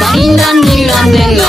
バリンダンにいる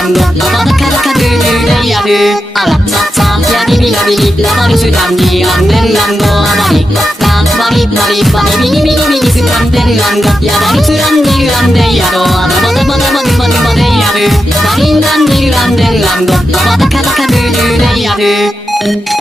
ランドラバダカラカドゥドゥリアブアラザサンヤビビラビリラバルスタンディアンデンランドアマリラッサンバリバリバリビニビニビニスタンデンランドヤバルスランディルアンデイヤドアダバダバダバダバダバデイヤブラバリンランディルアンデンランドラバダカラカドルドゥデイアブ